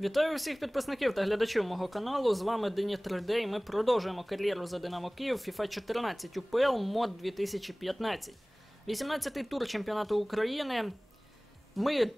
Вітаю всіх підписників та глядачів мого каналу. З вами Дені 3D і Ми продовжуємо кар'єру за Динамо Київ FIFA 14 UPL мод 2015. 18-й тур чемпіонату України. Ми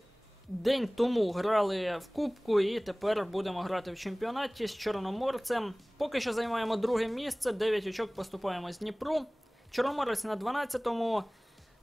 день тому грали в Кубку і тепер будемо грати в чемпіонаті з Чорноморцем. Поки що займаємо друге місце, 9 очок поступаємо з Дніпру. Чорноморець на 12-му,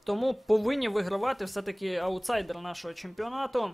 тому повинні вигравати все-таки аутсайдер нашого чемпіонату.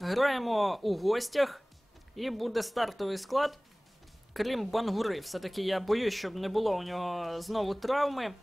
Граємо у гостях, і буде стартовий склад. Крім Бангури. Все-таки я боюсь, щоб не було у нього знову травми.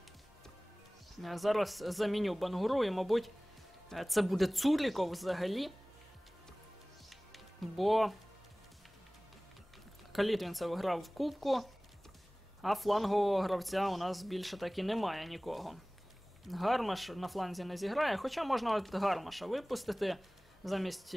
Е, Зараз заміню Бангуру і, мабуть, е, це буде Цуріков взагалі. Бо Калітвінцев грав в Кубку, а флангового гравця у нас більше так і немає нікого. Гармаш на фланзі не зіграє, хоча можна от Гармаша випустити замість.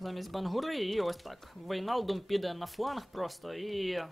Замість Бангури, і ось так. Вейналдум піде на фланг просто і.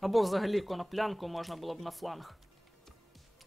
Або взагалі коноплянку можна було б на фланг.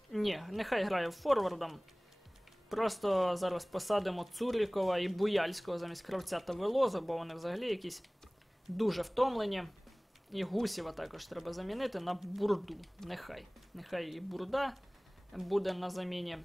Ні, нехай грає форвардом. Просто зараз посадимо Цурлікова і Буяльського замість кравця та Велозу, бо вони взагалі якісь дуже втомлені. І Гусєва також треба замінити на бурду. Нехай. Нехай і бурда буде на заміні.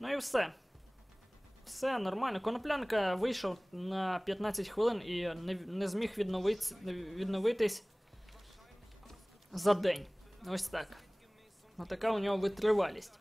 Ну і все. Все нормально. Коноплянка вийшов на 15 хвилин і не, не зміг відновитись, відновитись за день. Ось так. Отака у нього витривалість.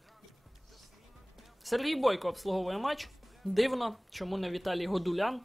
Сергій Бойко обслуговує матч. Дивно, чому не Віталій Годулян.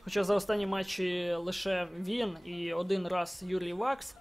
Хоча за останні матчі лише він і один раз Юрій Вакс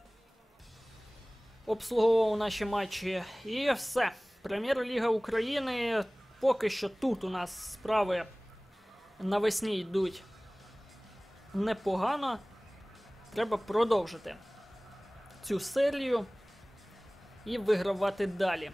обслуговував наші матчі. І все. Прем'єр-ліга України. Поки що тут у нас справи навесні йдуть непогано. Треба продовжити цю серію і вигравати далі.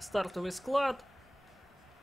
Стартовий склад.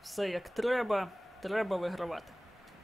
Все як треба. Треба вигравати.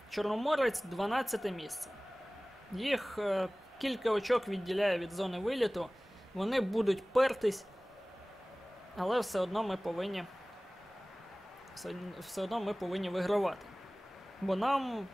Чорноморець 12 місце. Їх е, кілька очок відділяє від зони виліту. Вони будуть пертись, але все одно ми повинні. Все, все одно ми повинні вигравати. Бо нам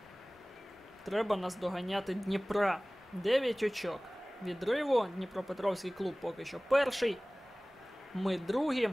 треба наздоганяти Дніпра. 9 очок. Відриву. Дніпропетровський клуб поки що перший. Ми другі.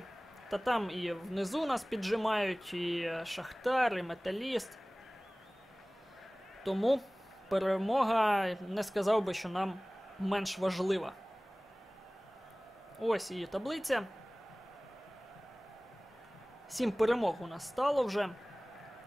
Та там і внизу нас піджимають, і Шахтар, і Металіст. Тому перемога не сказав би, що нам менш важлива. Ось і таблиця. Сім перемог у нас стало вже.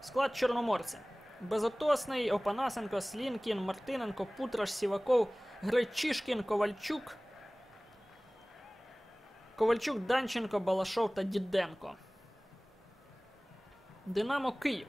Склад Чорноморця. Безотосний, Опанасенко, Слінкін, Мартиненко, Путраш, Сіваков, Гречишкін, Ковальчук. Ковальчук, Данченко, Балашов та Діденко. Динамо Київ.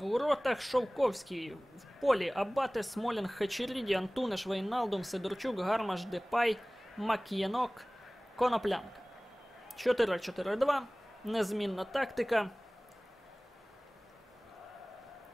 У воротах Шовковський. В полі Абате, Смолін, Хачеріді, Антунеш, Вейналдум, Сидорчук, Гармаш, Депай, Мак'єнок, Коноплянка. 4-4-2. Незмінна тактика.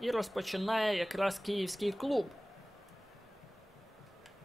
І розпочинає якраз київський клуб.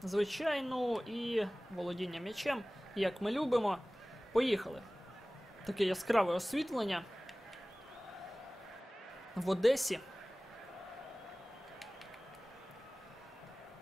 Звичайно, і володіння м'ячем, як ми любимо. Поїхали. Таке яскраве освітлення. В Одесі.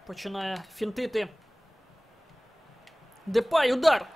Починає фінтити. Депай, удар!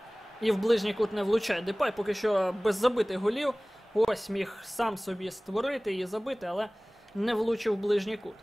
І в ближній кут не влучає. Депай поки що без забитих голів. Ось міг сам собі створити і забити, але не влучив ближній кут.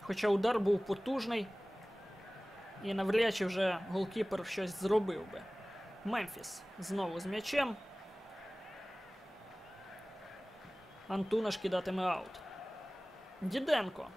Хоча удар був потужний. І навряд чи вже голкіпер щось зробив би. Мемфіс знову з м'ячем. Антунаш кидатиме аут. Діденко.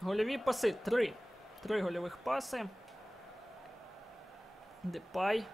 Гольові паси. Три. Три гольових паси. Депай.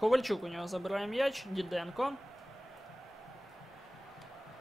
Ковальчук у нього забирає м'яч. Діденко.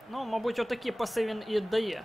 Ну, мабуть, отакі паси він і дає.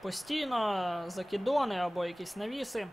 Постійно закидони або якісь навіси.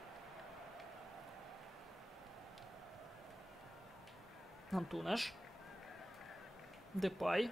Антунеш. Депай.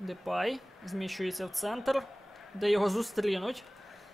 Депай. Зміщується в центр, де його зустрінуть.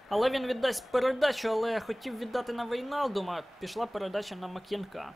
Але він віддасть передачу, але хотів віддати на Вейналдума. Пішла передача на Мак'янка.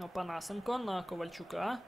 Опанасенко на Ковальчука.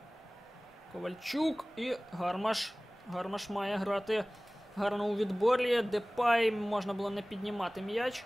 Ковальчук і Гармаш. Гармаш має грати гарно у відборі. Депай можна було не піднімати м'яч.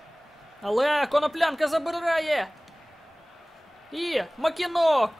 Але коноплянка забирає. І Макінок!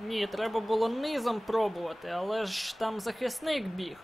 Ні, треба було низом пробувати, але ж там захисник біг.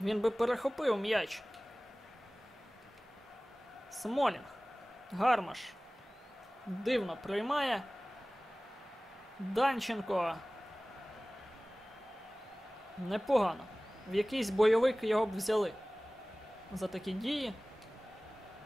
Він би перехопив м'яч. Смолінг. Гармаш. Дивно приймає. Данченко. Непогано. В якийсь бойовик його б взяли. За такі дії.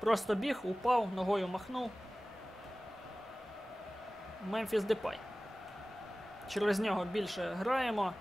Просто біг, упав, ногою махнув. Мемфіс Депай. Через нього більше граємо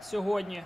сьогодні.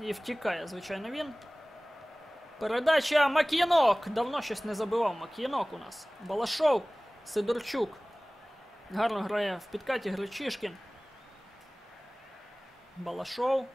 І втікає, звичайно, він. Передача Мак'янок! Давно щось не забивав Мак'янок у нас. Балашов, Сидорчук. Гарно грає в підкаті Гречишкін. Балашов.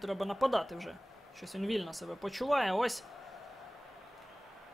Треба нападати вже. Щось він вільно себе почуває. Ось.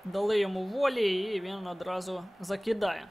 Дали йому волі, і він одразу закидає.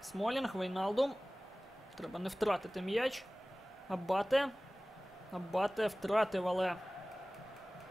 Смолінг, Вейналдум. Треба не втратити м'яч. Абате. Абате втратив, але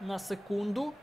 на секунду.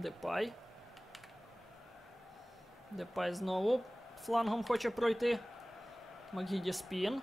Депай. Депай знову флангом хоче пройти. Макгіді спін.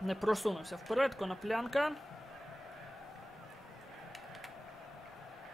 Не просунувся вперед, коноплянка.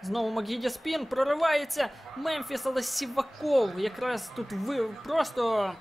Знову Макгіді спін проривається. Мемфіс, але Сіваков якраз тут ви просто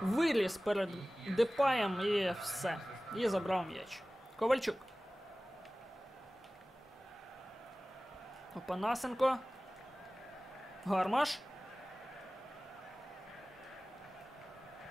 виліз перед Депаєм і все. І забрав м'яч. Ковальчук. Опанасенко. Гармаш.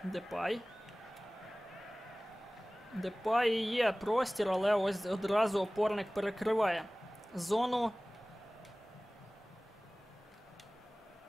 Депай. Депай є простір, але ось одразу опорник перекриває зону.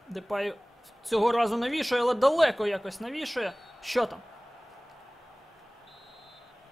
Депай цього разу навішує, але далеко якось навішує. Що там?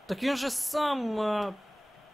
Так він же сам е,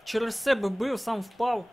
через себе бив, сам впав.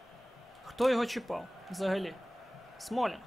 Хто його чіпав взагалі? Смолінг.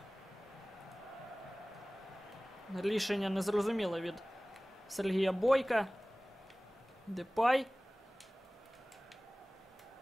Рішення незрозуміле від Сергія Бойка. Депай.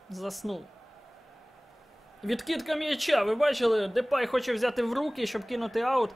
Заснув. Відкидка м'яча. Ви бачили, Депай хоче взяти в руки, щоб кинути аут,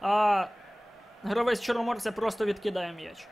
а гравець Чорноморця просто відкидає м'яч.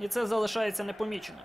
І це залишається непоміченим.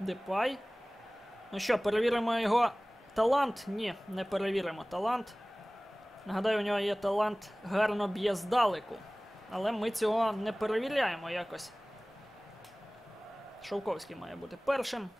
Депай. Ну що, перевіримо його талант? Ні, не перевіримо талант. Нагадаю, у нього є талант гарно б'є здалеку. Але ми цього не перевіряємо якось. Шовковський має бути першим.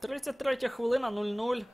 33 хвилина 0-0.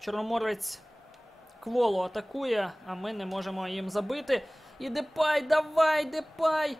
Чорноморець кволу атакує, а ми не можемо їм забити. І Депай, давай, Депай!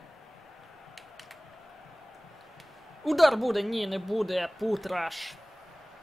Удар буде? Ні, не буде. Путраш.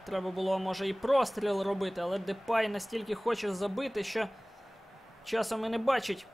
Треба було, може, і простріл робити, але Депай настільки хоче забити, що часом і не бачить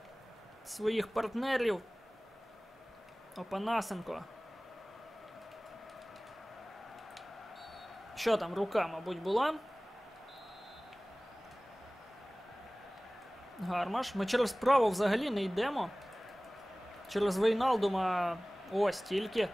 своїх партнерів. Опанасенко. Що там, рука, мабуть, була. Гармаш. Ми через право взагалі не йдемо. Через Вейналдума ось тільки.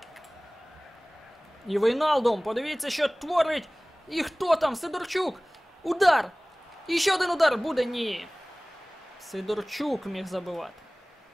І Вейналдум, подивіться, що творить. І хто там? Сидорчук! Удар! І ще один удар буде ні. Сидорчук міг забивати.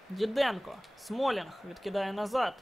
Діденко. Смолінг відкидає назад.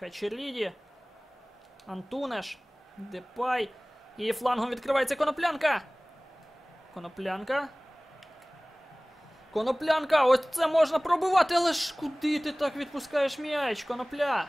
Хачеріді. Антунеш. Депай. І флангом відкривається коноплянка. Коноплянка. Коноплянка! Ось це можна пробивати, але ж куди ти так відпускаєш м'яч, конопля?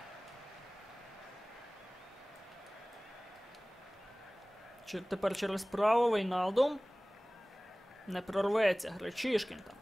Тепер через право Вейналдум. Не прорветься, Гречишкін там.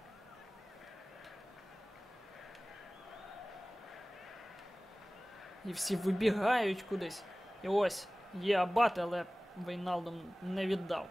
І всі вибігають кудись. І ось є абат, але Вейналдум не віддав.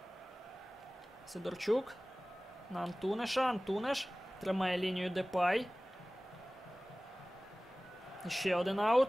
Сидорчук. На Антунеша. Антунеш. Тримає лінію Депай. Ще один аут.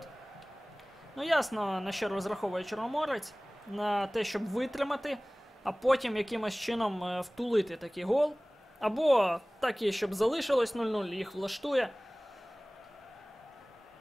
Ну, ясно, на що розраховує Чорноморець, на те, щоб витримати, а потім якимось чином е, втулити такий гол. Або так і щоб залишилось 0-0, їх влаштує.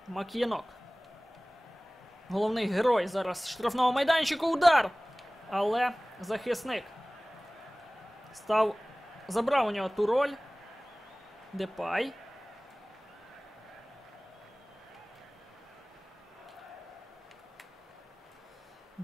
Мак'янок. Головний герой зараз штрафного майданчику удар. Але захисник став. Забрав у нього ту роль. Депай.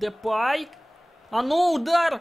Депай. А ну, удар!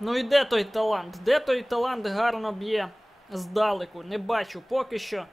Ну і де той талант? Де той талант гарно б'є здалеку? Не бачу поки що.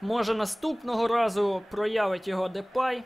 Може наступного разу проявить його Депай.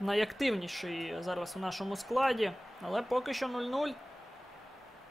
Найактивніший зараз у нашому складі. Але поки що 0-0.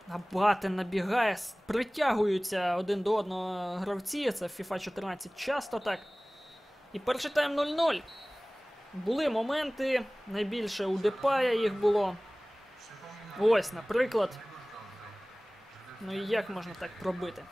А набігає, притягуються один до одного гравці. Це в FIFA 14 часто так. І перший тайм 0-0. Були моменти, найбільше у Депая їх було. Ось, наприклад. Ну і як можна так пробити?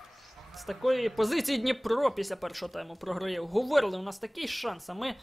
З такої позиції Дніпро після першого тайму програє. Говорили, у нас такий шанс, а ми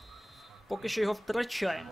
поки що його втрачаємо.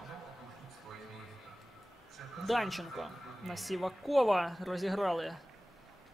Данченко на Сівакова розіграли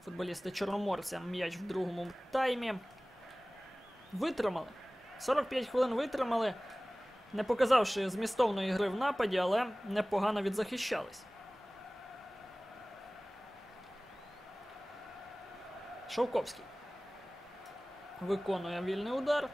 футболісти Чорноморця м'яч в другому таймі. Витримали. 45 хвилин витримали, не показавши змістовної гри в нападі, але непогано відзахищались. Шовковський. Виконує вільний удар.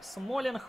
Смолінг.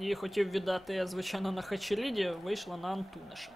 І хотів віддати, звичайно, на Хачеріді, вийшла на Антунеша.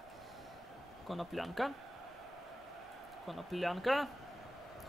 Коноплянка. Коноплянка.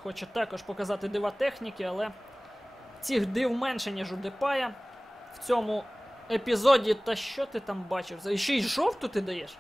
Хоче також показати дива техніки, але цих див менше, ніж у Депая. В цьому епізоді. Та що ти там бачив? За- Ще й жовту ти даєш?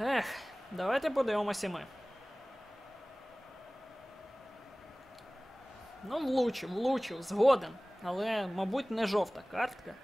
Ех, давайте подивимося ми. Ну, влучив, влучив, згоден. Але, мабуть, не жовта картка.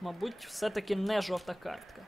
Мабуть, все-таки не жовта картка.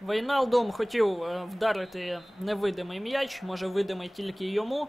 Вейналдом хотів е, вдарити невидимий м'яч, може видимий тільки йому.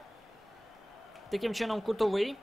Таким чином, кутовий.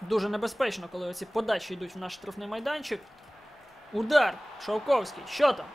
Дуже небезпечно, коли оці подачі йдуть в наш штрафний майданчик. Удар! Шовковський. Що там?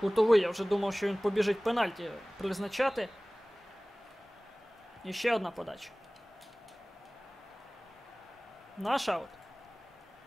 Кутовий, я вже думав, що він побіжить пенальті призначати. І ще одна подача. Наш аут.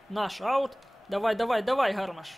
Наш аут. Давай, давай, давай, Гармаш.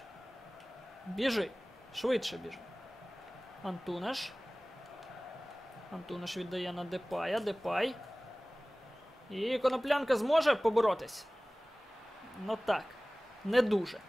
Біжи. Швидше біжи. Антунеш. Антунеш віддає на Депая. Депай. І коноплянка зможе поборотись. Ну так. Не дуже.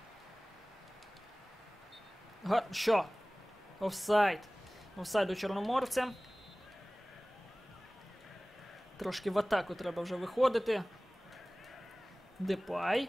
Га... Що? Офсайд. Офсайд у Чорноморця. Трошки в атаку треба вже виходити. Депай.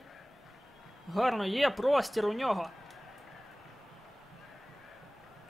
Гарно є простір у нього.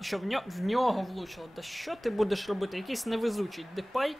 Що в, ньо... в нього влучило? Да що ти будеш робити? Якийсь невезучий Депай.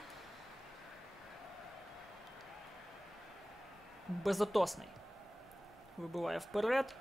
Безотосний. Вибиває вперед.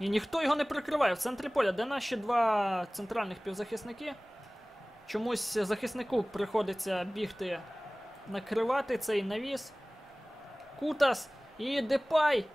І ніхто його не прикриває в центрі поля. Де наші два центральних півзахисники? Чомусь захиснику приходиться бігти накривати цей навіс. Кутас і Депай.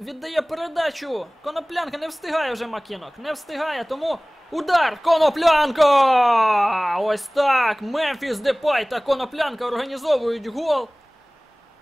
Віддає передачу. Коноплянка не встигає вже Макінок. Не встигає, тому удар! Коноплянка! Ось так. Мемфіс Депай та Коноплянка організовують гол.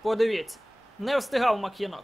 Подивіться, не встигав Макінок.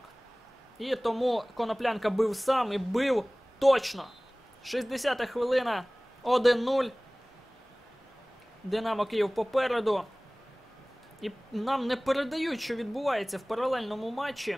І тому Коноплянка бив сам і бив точно. 60-та хвилина 1-0. Динамо Київ попереду. І нам не передають, що відбувається в паралельному матчі.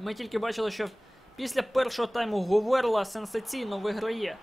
Ми тільки бачили, що після першого тайму Говерла сенсаційно виграє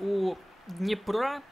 у Дніпра.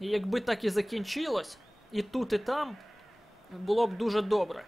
І якби так і закінчилось, і тут, і там, було б дуже добре.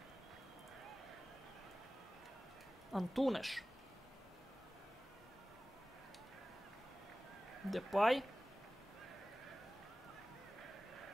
Антунеш. Депай.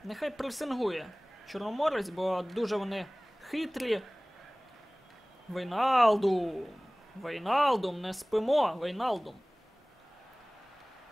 Нехай пресингує Чорноморець, бо дуже вони хитрі. Вейналдум. Вейналдум, не спимо. Вейналдум.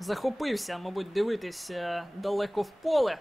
Захопився, мабуть, дивитися далеко в поле.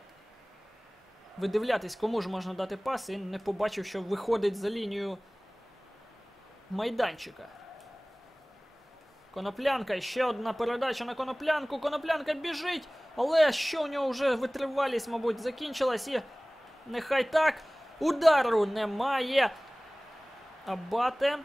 видивлятись, кому ж можна дати пас, і не побачив, що виходить за лінію майданчика. Коноплянка, ще одна передача на коноплянку. Коноплянка біжить, але що у нього вже витривалість, мабуть, закінчилась і нехай так. Удару немає. Абате.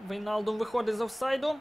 Вейналдум виходить з офсайду.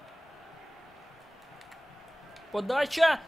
Подача.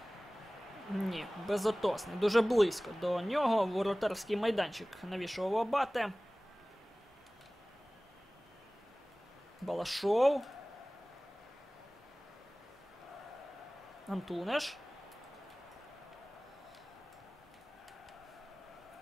Ні, безотосний. Дуже близько до нього. Воротарський майданчик навішував Абате. Балашов. Антунеш.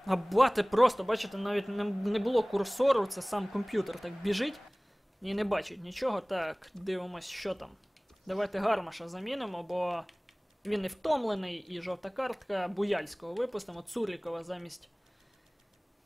Абате просто, бачите, навіть не, не було курсору, це сам комп'ютер так біжить і не бачить нічого. Так, дивимось, що там. Давайте Гармаша замінимо, бо він не втомлений і жовта картка. Буяльського випустимо. Цурлікова замість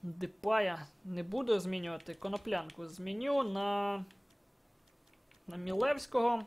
Депая. Не буду змінювати коноплянку. Зміню на. На Мілевського.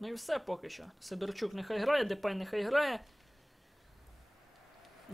Ну і все поки що. Сидорчук нехай грає, Депай нехай грає.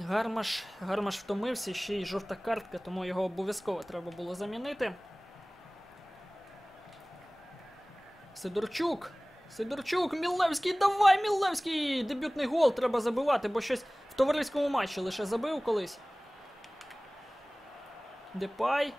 Гармаш, Гармаш втомився, ще й жовта картка, тому його обов'язково треба було замінити. Сидорчук! Сидорчук! Мілевський! Давай, Мілевський! Дебютний гол треба забивати, бо щось в товариському матчі лише забив колись. Депай.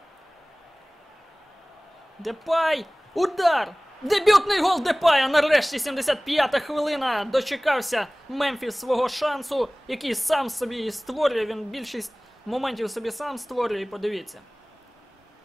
Депай! Удар! Дебютний гол Депая! Нарешті 75-та хвилина. Дочекався Мемфіс свого шансу, який сам собі і створює. Він більшість моментів собі сам створює, і подивіться.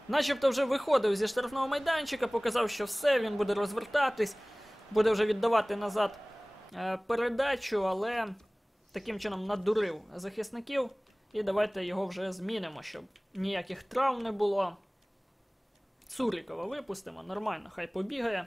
Начебто вже виходив зі штрафного майданчика, показав, що все, він буде розвертатись, буде вже віддавати назад е, передачу, але таким чином надурив захисників. І давайте його вже змінимо, щоб ніяких травм не було. Цурікова випустимо, нормально, хай побігає.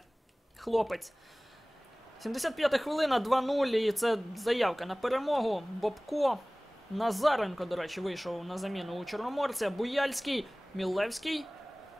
Хлопець. 75 хвилина, 2-0, і це заявка на перемогу. Бобко. Назаренко, до речі, вийшов на заміну у Чорноморця. Буяльський, Мілевський,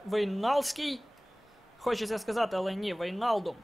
Вейналський. Хочеться сказати, але ні, Вейналдум.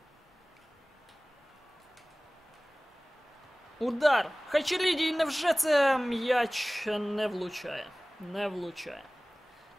Удар! Хачерідій, невже це м'яч не влучає? Не влучає.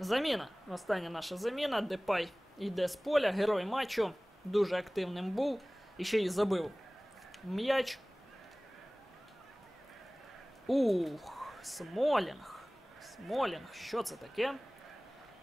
Заміна. Остання наша заміна. Депай йде з поля, герой матчу. Дуже активним був. І ще й забив м'яч. Ух, Смолінг. Смолінг, що це таке?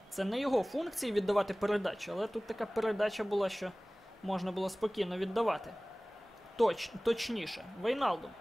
Це не його функції віддавати передачу, але тут така передача була, що можна було спокійно віддавати. Точ, точніше. Вейналдум.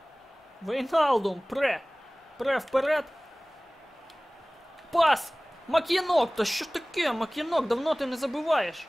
Вейналдум, пре. Пре вперед. Пас! Макінок! Та що таке? Макінок, давно ти не забиваєш.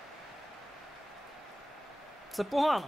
Це погано.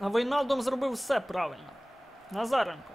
А Вейналдом зробив все правильно. Назаренко.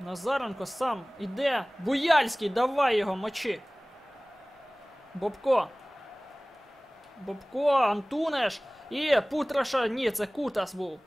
Назаренко сам іде. Буяльський, давай його мочи. Бобко. Бобко, Антунеш. І Путраша. Ні, це Кутас був.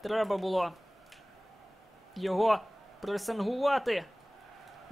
Треба було його пресингувати.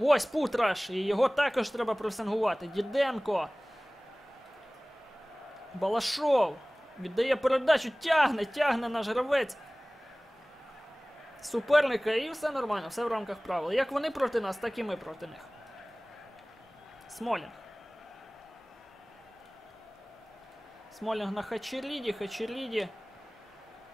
Ось Путраш. І його також треба пресингувати. Діденко. Балашов. Віддає передачу. Тягне, тягне наш гравець. Суперника і все нормально, все в рамках правил. Як вони проти нас, так і ми проти них. Смолінг. Смолінг на Хачеріді, Хачеріді.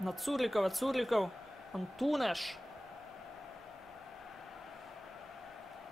На Цурлікова, Цурліков. Антунеш.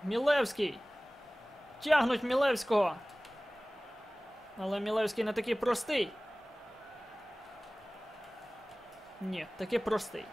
Мілевський. Тягнуть Мілевського. Але Мілевський не такий простий. Ні, таки простий.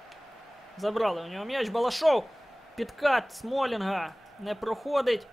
Забрали у нього м'яч. Балашов. Підкат Смолінга. Не проходить.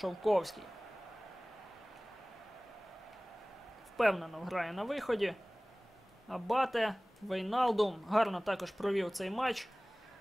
Шовковський. Впевнено грає на виході. Абате. Вейналдум. Гарно також провів цей матч.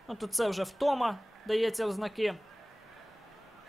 Ну Тут це вже втома дається в знаки.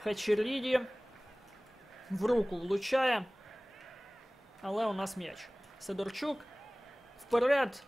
Хачерліді. В руку влучає. Але у нас м'яч. Сидорчук. Вперед.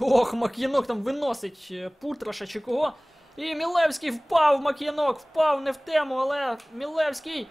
Ох, Мак'янок там виносить е, Путраша чи кого. І Мілевський впав, Мак'янок, впав не в тему, але Мілевський.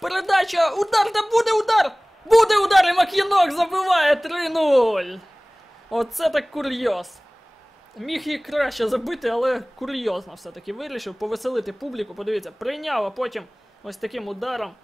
Передача! Удар! Та буде удар! Буде удар! І Мак'янок забиває 3-0! Оце так курйоз. Міг і краще забити, але курйозно все-таки вирішив повеселити публіку. Подивіться, прийняв, а потім ось таким ударом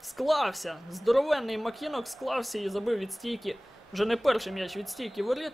склався. Здоровенний макінок склався і забив від стійки. Вже не перший м'яч від стійки воріт.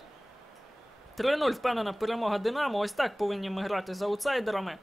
3-0 впевнена перемога Динамо. Ось так повинні ми грати з аутсайдерами.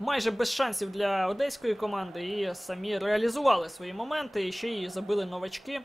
Майже без шансів для одеської команди і самі реалізували свої моменти і ще й забили новачки.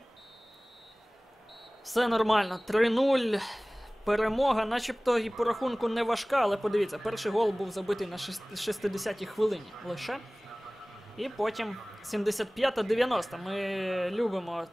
Все нормально. 3-0. Перемога, начебто і по рахунку не важка, але подивіться, перший гол був забитий на 60-й хвилині лише. І потім 75-90. Ми любимо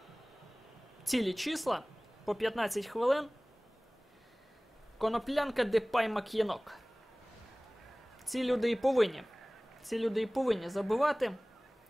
цілі числа по 15 хвилин. Коноплянка Депай Мак'янок. Ці люди і повинні. Ці люди і повинні забивати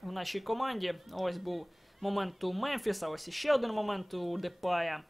в нашій команді. Ось був момент у Мемфіса, ось іще один момент у Депая.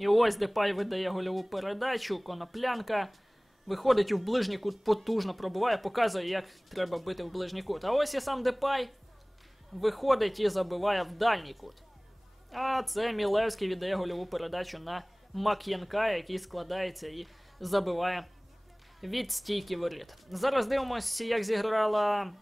І ось Депай видає гольову передачу, коноплянка. Виходить у ближній кут, потужно пробиває, показує, як треба бити в ближній кут. А ось і сам Депай виходить і забиває в дальній кут. А це Мілевський віддає гольову передачу на Мак'янка, який складається і забиває від стійки воріт. Зараз дивимося, як зіграла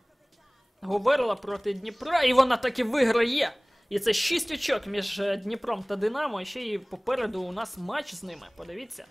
Говерла проти Дніпра, і вона таки виграє. І це 6 очок між е, Дніпром та Динамо. І ще й попереду у нас матч з ними. Подивіться.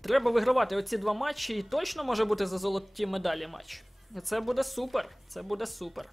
Треба вигравати оці два матчі, і точно може бути за золоті медалі матч. І Це буде супер. Це буде супер.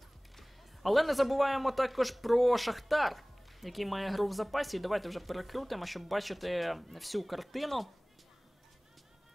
Але не забуваємо також про Шахтар, який має гру в запасі. Давайте вже перекрутимо, щоб бачити всю картину.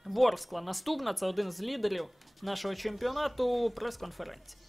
Ворскла наступна, це один з лідерів нашого чемпіонату прес-конференції.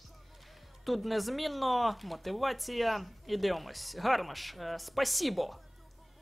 Тут незмінно, мотивація. І дивимось. Гармаш, е, спасібо.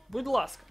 Будь ласка.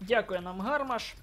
Дякує нам Гармаш.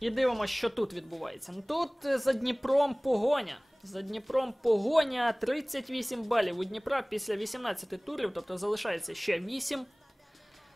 І дивимося, що тут відбувається. Ну, Тут е, за Дніпром погоня. За Дніпром погоня 38 балів у Дніпра після 18 турів, тобто залишається ще 8.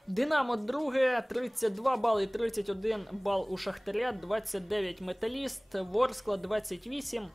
Динамо друге, 32 бали 31 бал у Шахтаря, 29 металіст, Ворскла 28.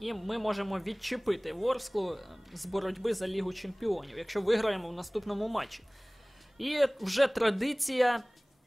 І ми можемо відчепити Ворсклу е, з боротьби за Лігу Чемпіонів, якщо виграємо в наступному матчі. І вже традиція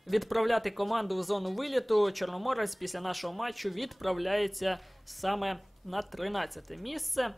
відправляти команду в зону виліту. Чорноморець після нашого матчу відправляється саме на 13 місце.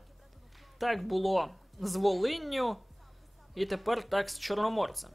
Так було з Волинню, і тепер так з Чорноморцем.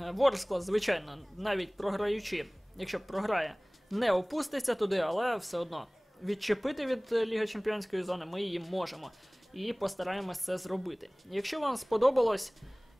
Е, Ворскла, звичайно, навіть програючи, якщо програє, не опуститься туди, але все одно відчепити від е, Ліги Чемпіонської зони ми її можемо. І постараємось це зробити. Якщо вам сподобалось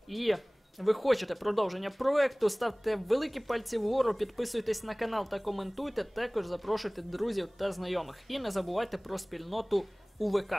і ви хочете продовження проекту, ставте великі пальці вгору, підписуйтесь на канал та коментуйте. Також запрошуйте друзів та знайомих. І не забувайте про спільноту УВК.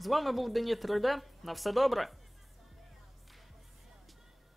З вами був Дені 3D. На все добре!